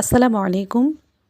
আসসালামু আলাইকুম।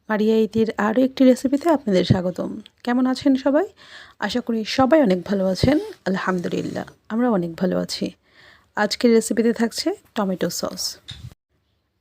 মারিয়া ইতির আরও একটি রেসিপিতে আপনাদের স্বাগতম। কেমন আছেন সবাই? আশা করি সবাই অনেক ভালো আছেন। আলহামদুলিল্লাহ আমরা অনেক ভালো আছি। আজকের রেসিপিতে থাকছে টমেটো সস।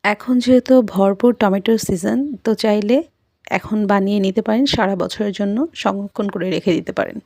এখন যেহেতু ভরপুর টমেটোর সিজন তো চাইলে এখন বানিয়ে নিতে পারেন, সারা বছরের জন্য সংরক্ষণ করে রেখে দিতে পারেন।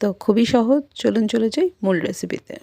তো খুবই সহজ, চলুন চলে যাই মূল রেসিপিতে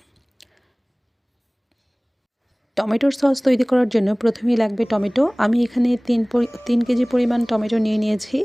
টমেটোর সস তৈরি করার জন্য প্রথমেই লাগবে টমেটো। আমি এখানে তিন তিন কেজি পরিমাণ টমেটো নিয়ে নিয়েছি।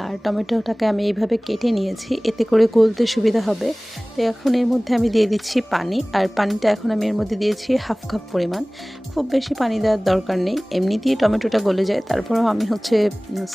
আর টমেটোটাকে আমি এইভাবে কেটে নিয়েছি, এতে করে গলতে সুবিধা হবে। তো এখন এর মধ্যে আমি দিয়ে দিচ্ছি পানি, আর পানিটা এখন আমি এর মধ্যে দিয়েছি হাফ কাপ পরিমাণ। খুব বেশি পানি দেওয়ার দরকার নেই, এমনিতেই টমেটোটা গলে যায়। তারপরেও আমি হচ্ছে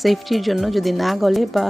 সেফটির জন্য যদি না গলে বা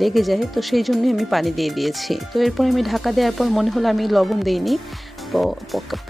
লেগে যায়, তো সেই জন্যই আমি পানি দিয়ে দিয়েছি। তো এরপর আমি ঢাকা দেওয়ার পর মনে হলো আমি লবণ দিইনি।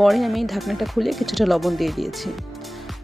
পরে আমি ঢাকনাটা খুলে কিছুটা লবণ দিয়ে দিয়েছি।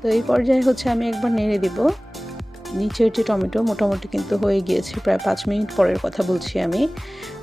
তো এই পর্যায়ে হচ্ছে আমি একবার নেড়ে দিব। নিচের যে টমেটো মোটামুটি কিন্তু হয়ে গিয়েছে, প্রায় পাঁচ মিনিট পরের কথা বলছি আমি।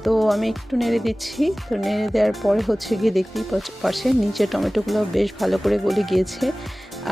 তো আমি একটু নেড়ে দিচ্ছি। তো নেড়ে দেওয়ার পরে হচ্ছে গিয়ে দেখতেই পারছেন নিচের টমেটোগুলো বেশ ভালো করে গলে গিয়েছে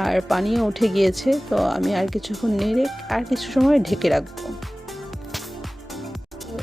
আর পানিও উঠে গিয়েছে। তো আমি আর কিছুক্ষণ নেড়ে আর কিছু সময় ঢেকে রাখব।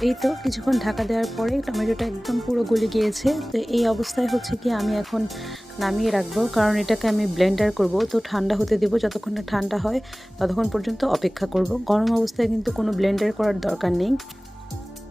এই তো কিছুক্ষণ ঢাকা দেওয়ার পরে টমেটোটা একদম পুরো গলে গিয়েছে। তো এই অবস্থায় হচ্ছে কি আমি এখন নামিয়ে রাখব, কারণ এটাকে আমি ব্লেন্ডার করব। তো ঠান্ডা হতে দেবো, যতক্ষণ না ঠান্ডা হয় ততক্ষণ পর্যন্ত অপেক্ষা করব। গরম অবস্থায় কিন্তু কোনো ব্লেন্ডার করার দরকার নেই।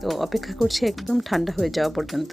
তো অপেক্ষা করছি একদম ঠান্ডা হয়ে যাওয়া পর্যন্ত।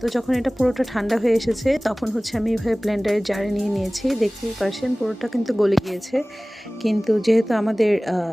তো যখন এটা পুরোটা ঠান্ডা হয়ে এসেছে, তখন হচ্ছে আমি এইভাবে ব্লেন্ডারের জারে নিয়ে নিয়েছি। দেখতেই পারছেন পুরোটা কিন্তু গলে গিয়েছে। কিন্তু যেহেতু আমাদের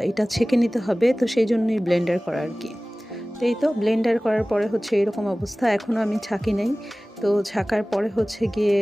এটা ছেঁকে নিতে হবে, তো সেই জন্যই ব্লেন্ডার করা আর কি। এই তো ব্লেন্ডার করার পরে হচ্ছে এরকম অবস্থা এখনও আমি ছাঁকি নেই। তো ছাকার পরে হচ্ছে গিয়ে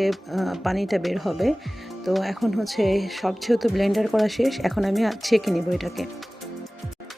পানিটা বের হবে। তো এখন হচ্ছে সব যেহেতু ব্লেন্ডার করা শেষ, এখন আমি ছেঁকে নিব এটাকে।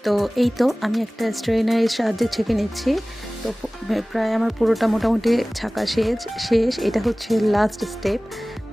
তো এই তো আমি একটা স্ট্রেনারের সাহায্যে ছেঁকে নিচ্ছি। তো প্রায় আমার পুরোটা মোটামুটি ছাকা শেষ শেষ। এটা হচ্ছে লাস্ট স্টেপ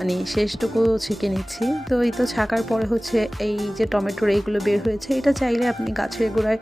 মানে শেষটুকু ছেঁকে নিচ্ছি। তো এই তো ছাকার পরে হচ্ছে এই যে টমেটোর এইগুলো বের হয়েছে, এটা চাইলে আপনি গাছের গোড়ায়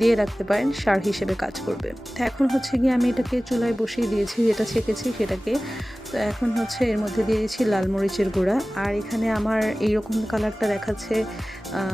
দিয়ে রাখতে পারেন, সার হিসেবে কাজ করবে। তো এখন হচ্ছে গিয়ে আমি এটাকে চুলায় বসিয়ে দিয়েছি, যেটা ছেঁকেছি সেটাকে। তো এখন হচ্ছে এর মধ্যে দিয়ে দিয়েছি লাল মরিচের গুঁড়া। আর এখানে আমার এইরকম কালারটা দেখাচ্ছে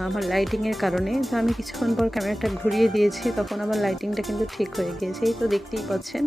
আমার লাইটিংয়ের কারণে। তো আমি কিছুক্ষণ পর ক্যামেরাটা ঘুরিয়ে দিয়েছি, তখন আমার লাইটিংটা কিন্তু ঠিক হয়ে গিয়েছে। এই তো দেখতেই পাচ্ছেন।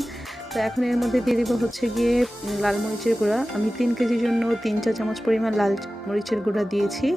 তো এখন এর মধ্যে দিয়ে দিব হচ্ছে গিয়ে লাল মরিচের গুঁড়া। আমি তিন কেজির জন্য তিন চা চামচ পরিমাণ লাল মরিচের গুঁড়া দিয়েছি।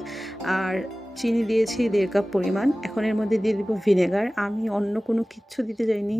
আর চিনি দিয়েছি দেড় কাপ পরিমাণ। এখন এর মধ্যে দিয়ে দিব ভিনেগার আমি অন্য কোনো কিচ্ছু দিতে যাইনি।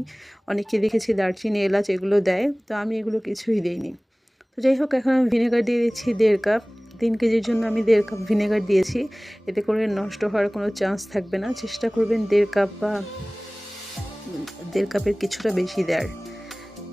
অনেকে দেখেছি দারচিনি, এলাচ এগুলো দেয়। তো আমি এগুলো কিছুই দিইনি। তো যাই হোক, এখন আমি ভিনেগার দিয়ে দিচ্ছি দেড় কাপ। তিন কেজির জন্য আমি দেড় কাপ ভিনেগার দিয়েছি। এতে করে নষ্ট হওয়ার কোনো চান্স থাকবে না। চেষ্টা করবেন দেড় কাপ বা, দেড় কাপের কিছুটা বেশি দেওয়ার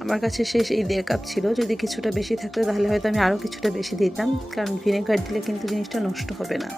আমার কাছে শেষ এই দেড় কাপ ছিল। যদি কিছুটা বেশি থাকতো তাহলে হয়তো আমি আরও কিছুটা বেশি দিতাম। কারণ ভিনেগার দিলে কিন্তু জিনিসটা নষ্ট হবে না।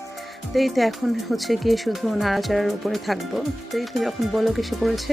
তো এই তো এখন হচ্ছে গিয়ে শুধু নাড়াচাড়ার উপরে থাকব। তাই তো যখন বলক এসে পড়েছে,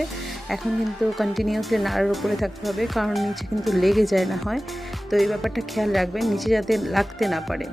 এখন কিন্তু কন্টিনিউসলি নাড়ার উপরে থাকতে হবে, কারণ নিচে কিন্তু লেগে যায় না হয়। তো এই ব্যাপারটা খেয়াল রাখবেন, নিচে যাতে লাগতে না পারে।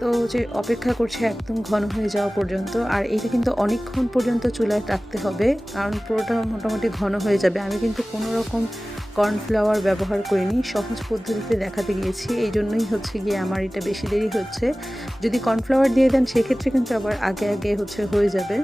তো যে অপেক্ষা করছে একদম ঘন হয়ে যাওয়া পর্যন্ত, আর এটা কিন্তু অনেকক্ষণ পর্যন্ত চুলায় রাখতে হবে, কারণ পুরোটা মোটামুটি ঘন হয়ে যাবে। আমি কিন্তু কোনো রকম কর্নফ্লাওয়ার ব্যবহার করিনি, সহজ পদ্ধতিতে দেখাতে গিয়েছি, এই জন্যই হচ্ছে গিয়ে আমার এটা বেশি দেরি হচ্ছে। যদি কর্নফ্লাওয়ার দিয়ে দেন, সেক্ষেত্রে কিন্তু আবার আগে আগে হচ্ছে হয়ে যাবে।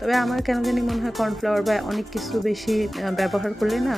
তবে আমার কেন জানি মনে হয় কর্নফ্লাওয়ার বা অনেক কিছু বেশি ব্যবহার করলে না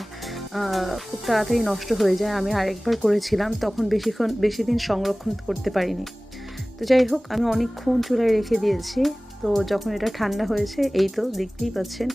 খুব তাড়াতাড়ি নষ্ট হয়ে যায়। আমি আরেকবার করেছিলাম, তখন বেশিক্ষণ, বেশি দিন সংরক্ষণ করতে পারিনি। তো যাই হোক, আমি অনেকক্ষণ চুলায় রেখে দিয়েছি। তো যখন এটা ঠান্ডা হয়েছে, এই তো দেখতেই পাচ্ছেন,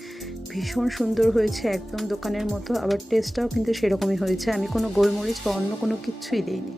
ভীষণ সুন্দর হয়েছে একদম দোকানের মতো। আবার টেস্টটাও কিন্তু সেরকমই হয়েছে। আমি কোনো গোলমরিচ বা অন্য কোনো কিচ্ছুই দিইনি।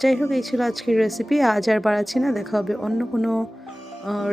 যাই হোক, এই ছিল আজকের রেসিপি আজ আর বাড়াচ্ছি না। দেখা হবে অন্য কোনো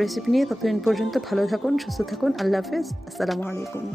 রেসিপি নিয়ে। ততদিন পর্যন্ত ভালো থাকুন, সুস্থ থাকুন। আল্লাহ হাফেজ। আসসালামু আলাইকুম।